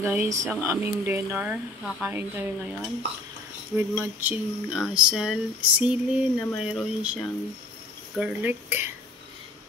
guys ang aming dinner. Kakain tayo ngayon. With matching uh, sel sili na mayroon siyang garlic.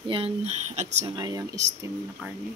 Yan. At saka yung steam na karne.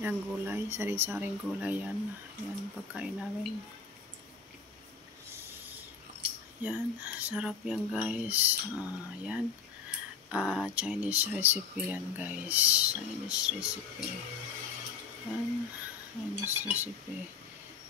Yan gulay. Sari-saring gulay yan. Yan pagkain namin. Yan. Sarap yan guys. Ah, yan. Ah, Chinese recipe yan guys. Chinese recipe. Chinese recipe.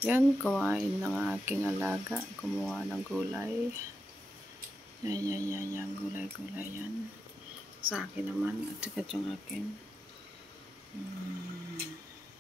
Yan, kawain ng aking alaga. Kumuha ng gulay. Yan, yan, yan, yan. Gulay, gulay yan. Sa akin naman. At saka yung akin.